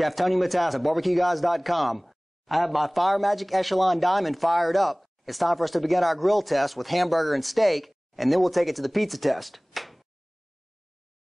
Chef Tony Matas at barbecueguys.com. I have my Fire Magic Echelon Diamond fired up. It's time for us to begin our grill test with hamburger and steak, and then we'll take it to the pizza test.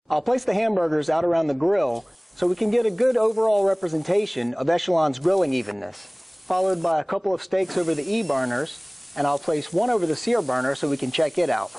I'll place the hamburgers out around the grill so we can get a good overall representation of Echelon's grilling evenness, followed by a couple of steaks over the E-burners, and I'll place one over the sear burner so we can check it out.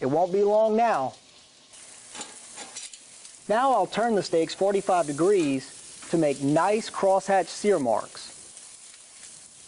It won't be long now. Now I'll turn the steaks 45 degrees to make nice crosshatch sear marks.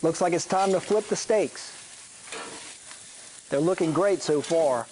Looks like it's time to flip the steaks. They're looking great so far.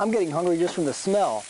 I'm getting hungry just from the smell.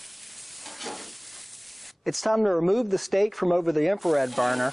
It's time to remove the steak from over the infrared burner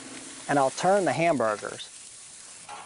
and I'll turn the hamburgers.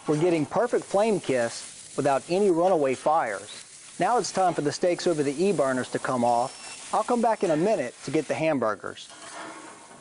We're getting perfect flame kiss without any runaway fires. Now it's time for the steaks over the E-burners to come off. I'll come back in a minute to get the hamburgers.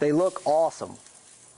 They look awesome.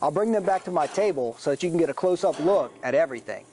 I'll bring them back to my table so that you can get a close-up look at everything.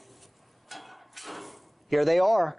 Here they are.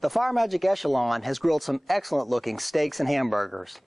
The Fire Magic Echelon has grilled some excellent looking steaks and hamburgers.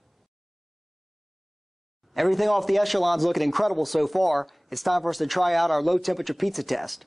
Everything off the Echelon's looking incredible so far. It's time for us to try out our low temperature pizza test.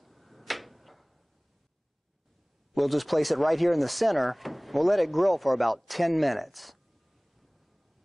We'll just place it right here in the center. We'll let it grill for about 10 minutes.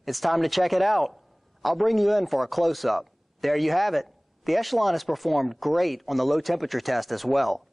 It's time to check it out. I'll bring you in for a close-up. There you have it. The Echelon has performed great on the low temperature test as well.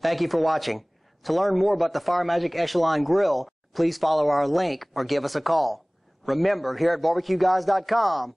Thank you for watching. To learn more about the Fire Magic Echelon Grill, please follow our link or give us a call. Remember, here at barbecueguys.com,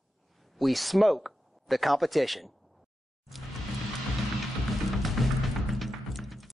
we smoke the competition.